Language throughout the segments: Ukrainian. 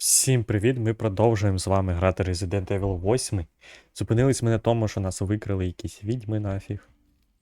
Всім привіт! Ми продовжуємо з вами грати Resident Evil 8. Зупинились ми на тому, що нас викрили якісь відьми нафіг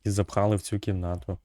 і запхали в цю кімнату.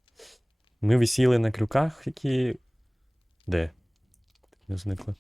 Ми висіли на крюках, які. Де? Не зникли.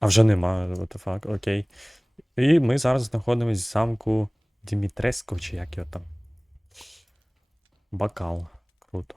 А вже нема, what the fuck, окей. І ми зараз знаходимося в замку Дімітреско, чи як його там. Бакал. Круто.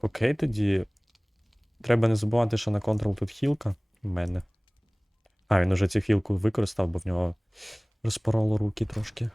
Окей, тоді Треба не забувати, що на контрол тут хілка в мене. А, він уже цю хілку використав, бо в нього розпороло руки трошки.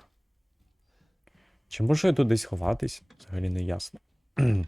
Чи можу я тут десь ховатись? Взагалі не ясно.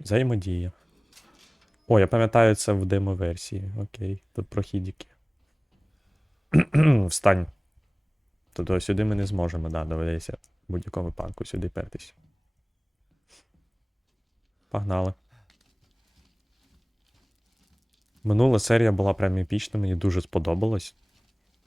Взаємодія. О, я пам'ятаю це в демо-версії. Окей, тут прохідіки. Встань. Тобто сюди ми не зможемо, да, доведеться в будь-якому випадку сюди пертись. Погнали. Минула серія була прям епічна, мені дуже сподобалось.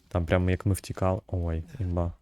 Там прямо як ми втікали. Ой, імба.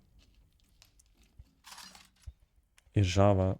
І жава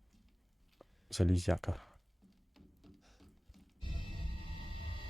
залізяка.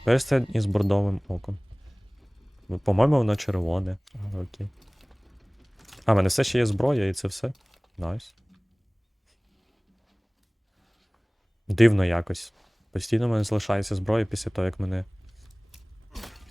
Перстень із бордовим оком. По-моєму, воно червоне. Окей. А, в мене все ще є зброя, і це все. Найс. Дивно якось. Постійно в мене залишається зброя після того, як мене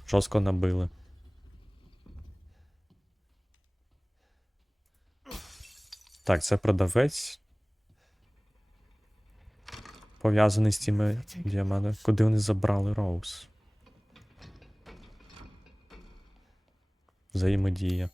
жорстко набили. Так, це продавець. Пов'язаний з цими діамантами. Куди вони забрали Роуз? Взаємодія.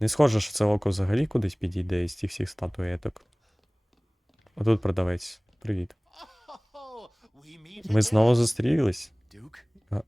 Не схоже, що це око взагалі кудись підійде із тих всіх статуеток. Отут продавець. Привіт. Ми знову зустрілись. Га-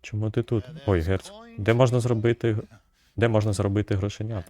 чому ти тут? Ой, герцог. Де можна зробити. Де можна зробити грошенят?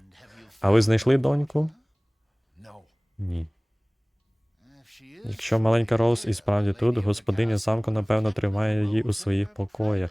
А ви знайшли доньку? Ні. Якщо маленька Роуз і справді тут, господиня замку, напевно, тримає її у своїх покоях.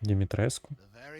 Дімітреску?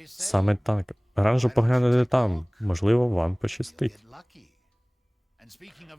Саме так. Раджу поглянути там. Можливо, вам пощастить.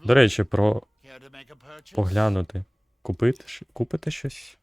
До речі, про поглянути. Купити, купите щось?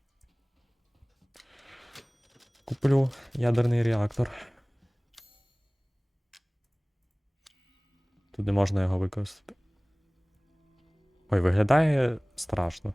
Куплю ядерний реактор. Туди можна його використати. Ой, виглядає страшно.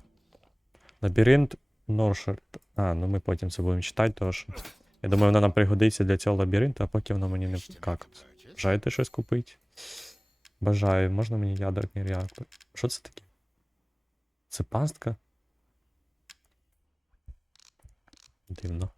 Лабіринт Норшерт. А, ну ми потім це будемо читати, тому що. Я думаю, вона нам пригодиться для цього лабіринту, а поки воно мені не как. Бажаєте щось купити? Бажаю, можна мені ядерний реактор? Що це таке? Це пастка? Дивно.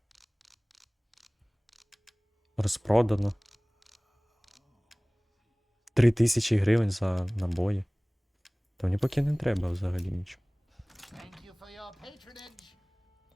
Розпродано. Три тисячі гривень за набої. Та мені поки не треба взагалі нічого.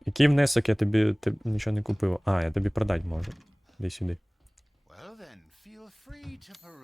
Який внесок я тобі ти нічого не купив? А, я тобі продати можу. Іди сюди. Well then, feel free to.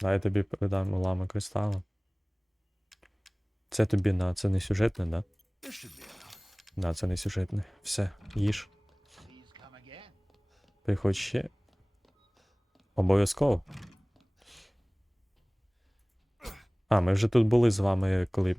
Дай тобі передам уламок кристалу. Це тобі на. Це не сюжетне, да? Да, це не сюжетне. Все, їж. Приходь ще. Обов'язково. А, ми вже тут були з вами, коли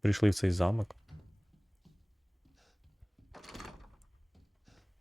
прийшли в цей замок.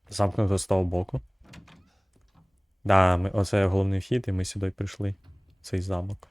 Замкнуто з того боку. Да, ми, оце головний вхід, і ми сюди прийшли. Цей замок.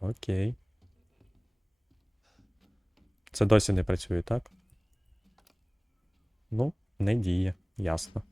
Окей. Це досі не працює, так? Ну, не діє, ясно.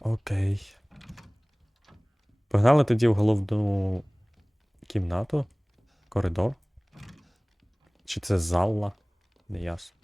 Окей. Погнали тоді в головну кімнату. Коридор. Чи це зала? Не ясно.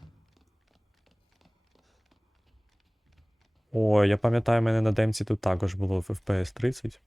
О, я пам'ятаю, мене на демці тут також було в FPS 30.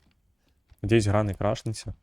Надіюсь, гра не крашнеться.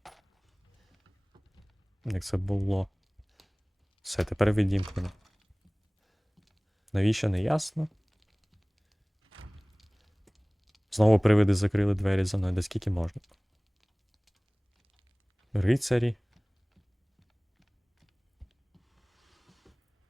Як це було. Все, тепер відімкнено. Навіщо не ясно? Знову привиди закрили двері за мною, де скільки можна. Рицарі.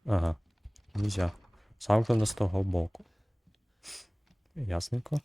Ага. Нельзя. Замкнено з того боку. Ясненько.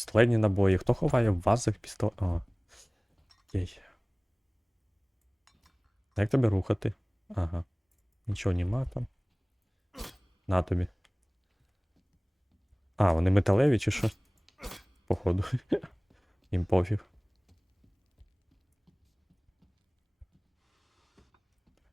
Пістолетні набої. Хто ховає в вазах пістолет? О. Окей. Як тебе рухати? Ага. Нічого нема там. На тобі. А, вони металеві чи що? Походу. Їм пофіг.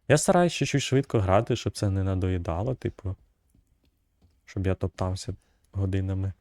Я стараюсь чуть-чуть швидко грати, щоб це не надоїдало, типу. Щоб я топтався годинами.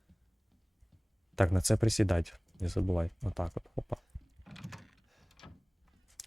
Так, на це присідать. Не забувай. Отак от. Опа.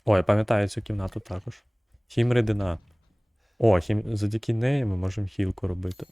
О, я пам'ятаю цю кімнату також. Хімредина. О, хім... завдяки неї ми можемо хілку робити.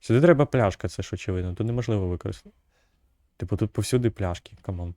Сюди треба пляшка, це ж очевидно. Тут неможливо використати. Типу тут повсюди пляшки, камон.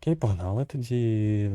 Окей, погнали тоді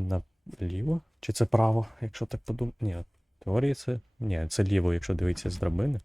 наліво. Чи це право, якщо так подумати. Ні, в теорії це. Ні, це ліво, якщо дивитися з драбини.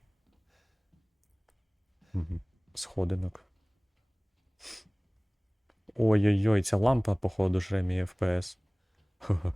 Сходинок. Ой-ой-ой, ця лампа, походу, жре мій FPS.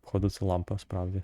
Походу, це лампа справді.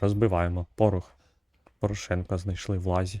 Розбиваємо. Порох. Порошенка знайшли в лазі.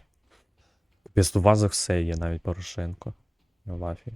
Без вазах все є, навіть Порошенко. Вафі.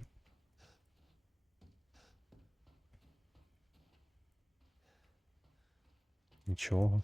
Нічого.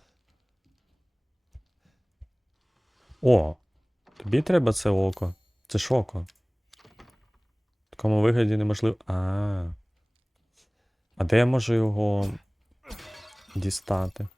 О! Тобі треба це око. Це ж око. В такому вигляді неможливо. А. А де я можу його дістати?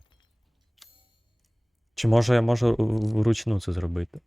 Чи може я можу вручну це зробити?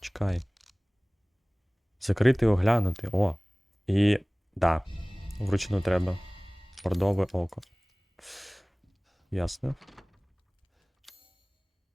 Чекай. Закрити оглянути. О. І. Да. Вручну треба. Бордове око. Ясно.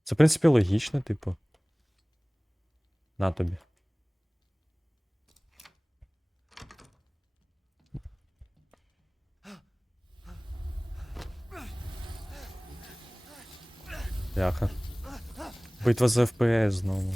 Це, в принципі, логічно, типу. На тобі. Яха. Битва за ФПС знову.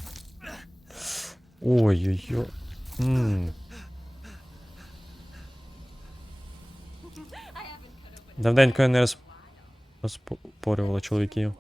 Ой-ой-ой. Давненько я не розпорювала чоловіків.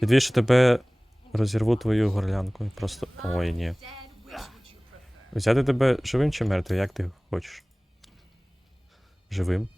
Підвішу тебе розірву твою горлянку. і Просто. Ой, ні. Взяти тебе живим чи мертвим, як ти хочеш? Живим.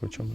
Хочемо.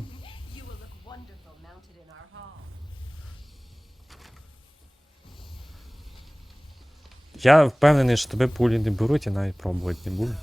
Я впевнений, що тебе пулі не беруть і навіть пробувати не буду.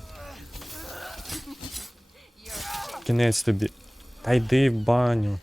Кінець тобі. Та йди в баню.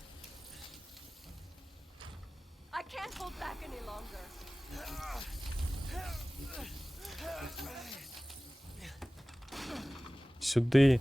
Сюди.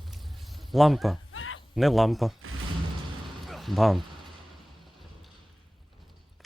Лампа. Не лампа. Бам.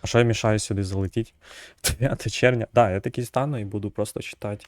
А що я мішаю сюди залетіти? 9 червня. Да, я такий стану і буду просто читати.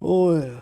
Ой.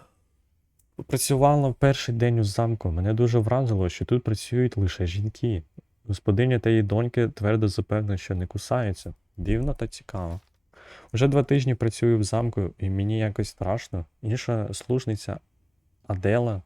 Працювала в перший день у замку. Мене дуже вразило, що тут працюють лише жінки. Господиня та її доньки твердо запевнили, що не кусаються. Дивно та цікаво. Уже два тижні працюю в замку, і мені якось страшно. Інша служниця Адела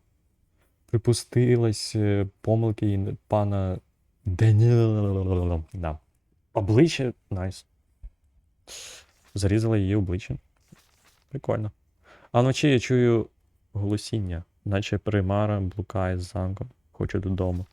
припустилась е, помилки пана Деніла. Да. Обличчя. Найс. Зарізала її обличчя. Прикольно. А вночі я чую голосіння, наче примара блукає з замку. Хочу додому.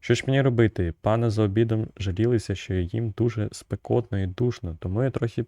Що ж мені робити? Пани за обідом жалілися, що їм дуже спекотно і душно, тому я трохи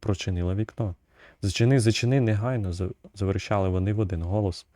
прочинила вікно. Зачини, зачини, негайно, за- заверещали вони в один голос.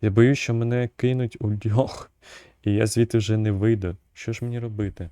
Я боюсь, що мене кинуть у льох, і я звідти вже не вийду. Що ж мені робити?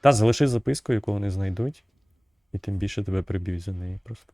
Та, залиши записку, яку вони знайдуть, і тим більше тебе приб'ють за неї просто.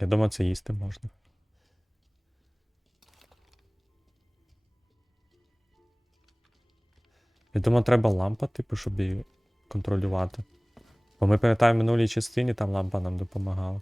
Я думаю, це їсти можна. Я думаю, треба лампа, типу, щоб її контролювати. Бо ми пам'ятаємо в минулій частині там лампа нам допомагала.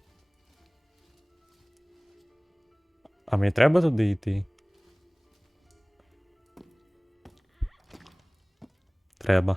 А мені треба туди йти? Треба.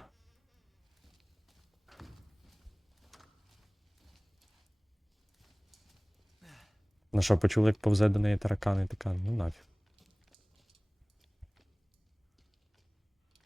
Ну що, почули, як повзе до неї таракан і така, ну нафіг.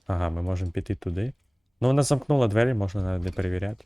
Ага, ми можемо піти туди. Ну, вона замкнула двері, можна навіть не перевіряти.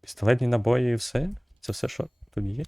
Пістолетні набої і все? Це все, що тут є?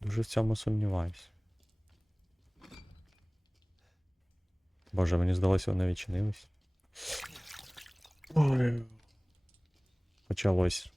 Дуже в цьому сумніваюсь. Боже, мені здалося, вони відчинились. Ой. Почалось.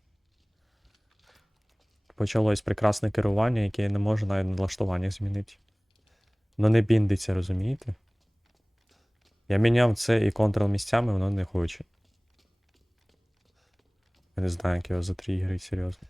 Почалось прекрасне керування, яке я не можу навіть налаштування змінити. Ну не біндиться, розумієте? Я міняв це і контрол місцями, воно не хоче. Я не знаю, як його затригерить, серйозно.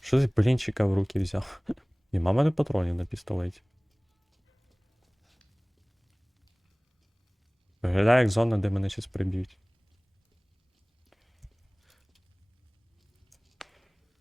Що ти блінчика в руки взяв? І мама не патронів на пістолеті. Виглядає як зона, де мене щось приб'ють.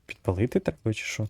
Підпалити треба чи що?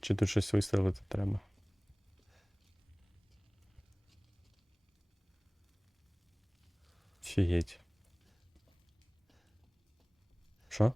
Чи тут щось вистрелити треба? Фігеть. Що?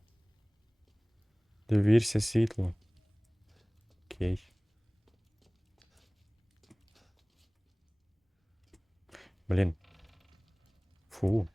Довірся світлу. Окей. Блін. Фу.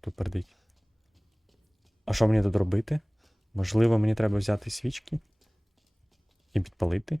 Тут пердить. А що мені тут робити? Можливо, мені треба взяти свічки і підпалити?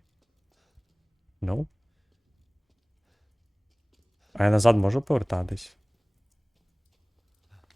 Ну. А я назад можу повертатись?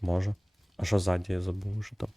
Можу. А що ззаді я забув що там?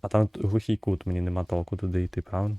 А там глухий кут, мені нема толку туди йти, правильно?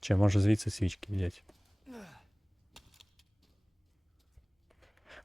Чи може звідси свічки взяти?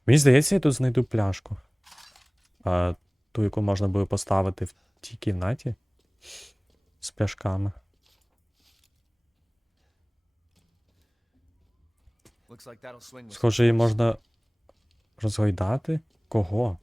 Мені здається, я тут знайду пляшку. А, ту, яку можна буде поставити в тій кімнаті. З пляшками. Схоже, її можна розгойдати? Кого?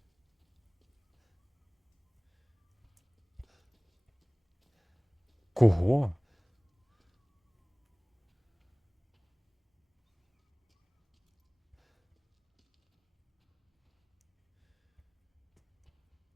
Кого?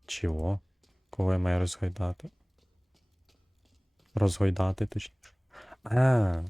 Чого? Кого я маю розгойдати? Розгойдати, точніше. А,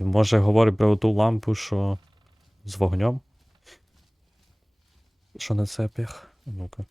він може говорить про ту лампу, що з вогнем? Що на цепях? Ну-ка.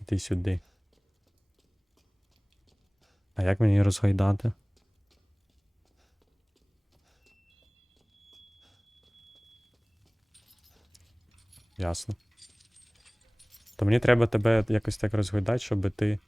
Іди сюди. А як мені розгайдати? Ясно. То мені треба тебе якось так розгойдати, щоб ти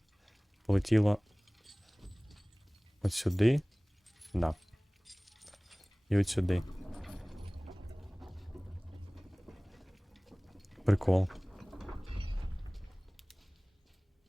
полетіла от сюди. Да. І от сюди. Прикол.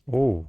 Оу.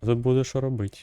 Тут буде що робити.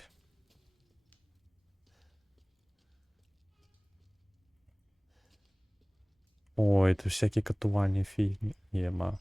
Ой, тут всякі катування фігні. Єма.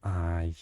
Ай.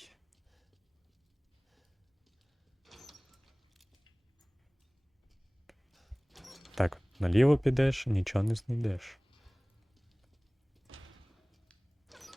Так, наліво підеш, нічого не знайдеш.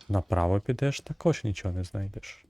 Направо підеш, також нічого не знайдеш.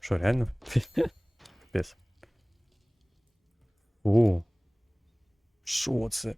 Що, реально? Пес. У. Що це?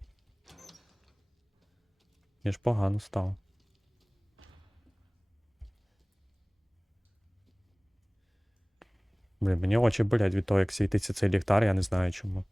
Я ж погано став. Блін, мені очі болять від того, як світиться цей ліхтар, я не знаю чому.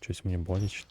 Щось мені боляче.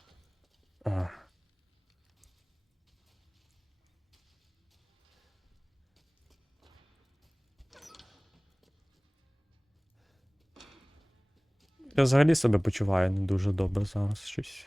Я взагалі себе почуваю не дуже добре зараз щось.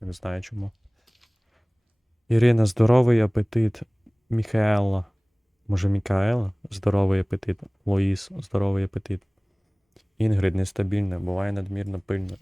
Не знаю чому. Ірина, здоровий апетит. Міхаела. Може, Мікаела? Здоровий апетит. Лоїс, здоровий апетит. Інгрид нестабільна, буває надмірно пильна.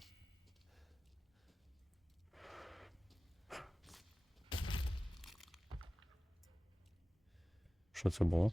Що це було?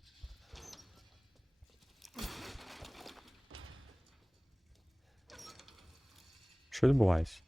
Що відбувається?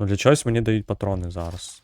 Ну для чогось мені дають патрони зараз.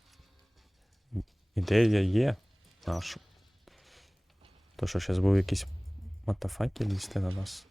Ідея є наша. То що зараз був якийсь матафаки лізти на нас.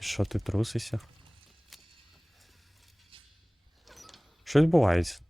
І що ти трусишся? Що відбувається?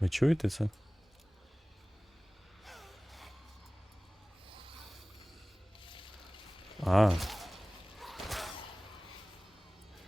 Ви чуєте це? А.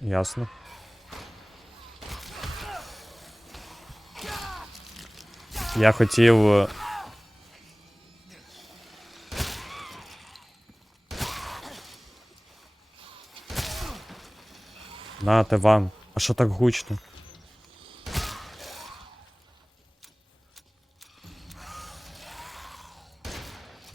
Ясно. Я хотів. е, Нате вам. А що так гучно?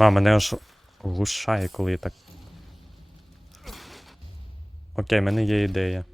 Німа, мене аж глушає, коли я так. Окей, в мене є ідея.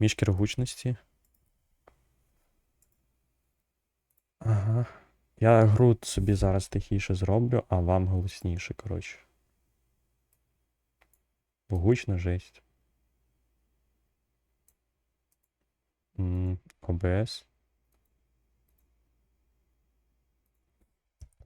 Мішкер гучності. Ага. Я гру собі зараз тихіше зроблю, а вам голосніше, коротше. Бо Гучно жесть. М, ОБС.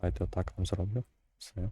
Давайте отак вам зроблю. Все.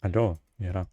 Алло, ігра.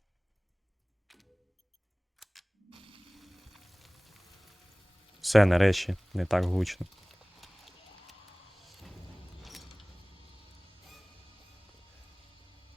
Все, нарешті, не так гучно.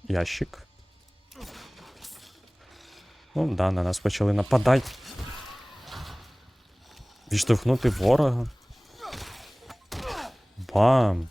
Ящик. Ну да, на нас почали нападати. Відштовхнути ворога. Бам!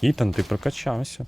Ітан, ти прокачався.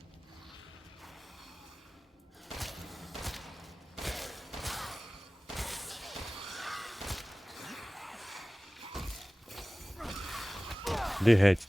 Іди геть.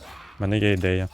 У мене є ідея.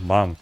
Бам.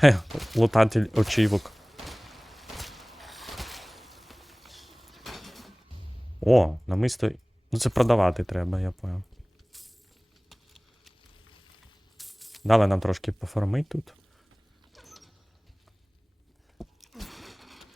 Хе, лутатель очівок. О, намисто. Ну це продавати треба, я понял. Дали нам трошки поформить тут.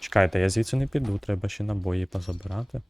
Чекайте, я звідси не піду, треба ще набої позабирати.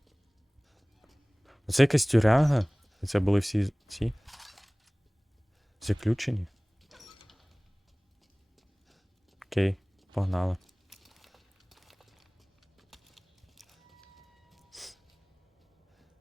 Це якась тюряга. Це були всі ці. Заключені. Окей, погнали.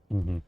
Угу.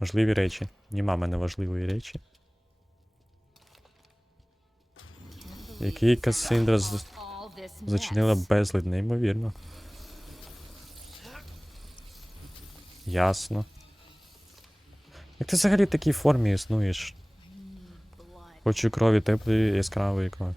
Важливі речі. Нема мене важливої речі. Який Кассандра з- зачинила mess. безлад, неймовірно. Ясно. Як ти взагалі в такій формі існуєш? Хочу крові теплої, яскравої крові.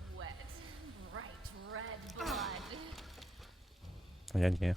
А я ні.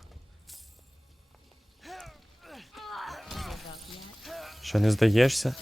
Що не здаєшся?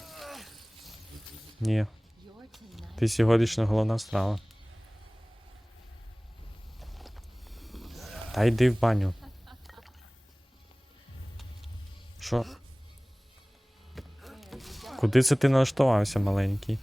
Ні. Ти сьогоднішня головна страва. Та йди в баню. Що? Куди це ти налаштувався, маленький?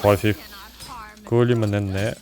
Пофіг. Кулі мене не.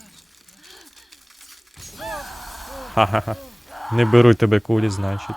Ха-ха-ха. Не беруть тебе кулі, значить.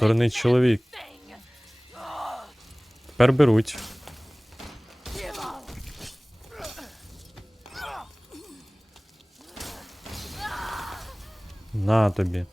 Дурний чоловік. Тепер беруть. На тобі.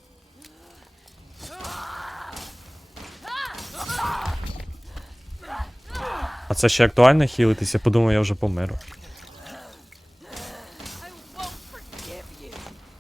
А це ще актуально хілитись, я подумав, я вже помер.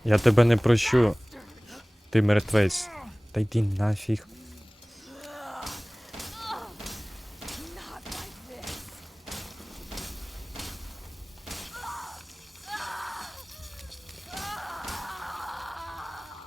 Я тебе не прощу. Ти мертвець. Та йди нафіг.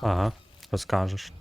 Ага, розкажеш.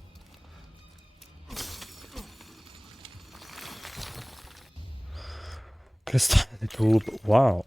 Кристальний тулуб. Вау.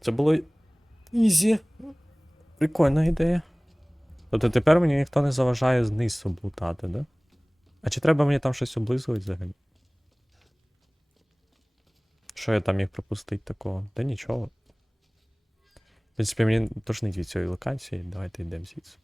Це було ізі. Прикольна ідея. Тобто тепер мені ніхто не заважає знизу облутати, да? А чи треба мені там щось облизувати взагалі? Що я там міг пропустити такого? Та нічого. В принципі, мені тошнить від цієї локації. Давайте йдемо звідси.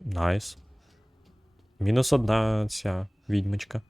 Найс. Мінус одна ця відьмочка.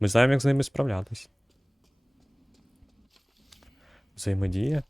Ми знаємо, як з ними справлятись. Взаємодія.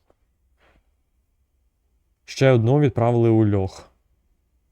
Ще одну відправили у льох.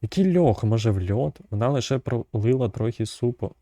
Який льох? Може в льот? Вона лише пролила трохи супу.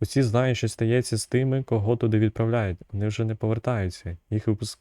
Усі знають, що стається з тими, кого туди відправляють. Вони вже не повертаються. Їх випуск...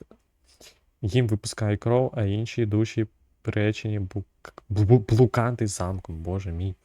Їм випускають кров, а інші душі приречені бук... блу- блукати замком. Боже мій.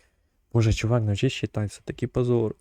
Боже, чувак, навчись читати, це такий позор.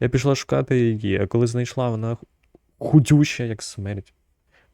Я пішла шукати її, а коли знайшла, вона худюща, як смерть.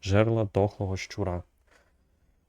Жерла дохлого щура.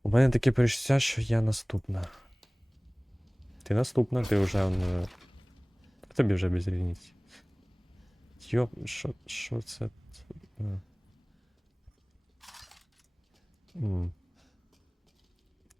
У мене таке перечуття, що я наступна. Ти наступна, ти вже. Тобі вже без різниці. Йоп, що, що це? Е.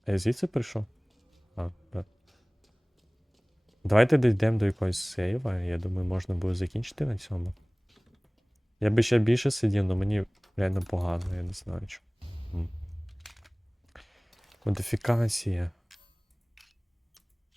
А я звідси прийшов? А, так. Давайте дійдемо до якогось сейва. Я думаю, можна буде закінчити на цьому. Я би ще більше сидів, але мені реально погано, я не знаю чому. М. Модифікація.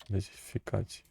Модифікація.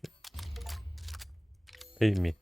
Еймі.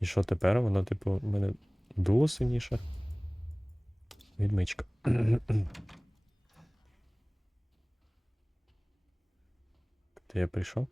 І що тепер? Воно, типу, в мене дуло сильніше. Відмичка. Де я прийшов?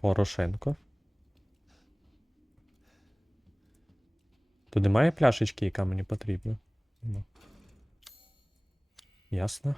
Порошенко. Тут немає пляшечки, яка мені потрібна. Нема. Ясно.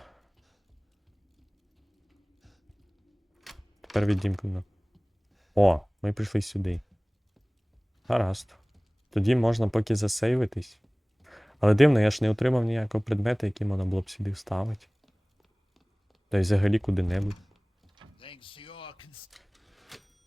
Тепер відімкнено. О, ми прийшли сюди. Гаразд. Тоді можна поки засейвитись. Але дивно, я ж не отримав ніякого предмета, який можна було б сюди вставити. Та й взагалі куди-небудь.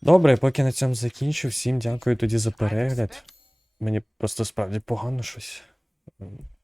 Добре, поки на цьому закінчу. Всім дякую тоді за перегляд. Мені просто справді погано щось.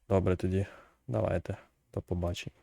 Добре тоді. Давайте. До побачення.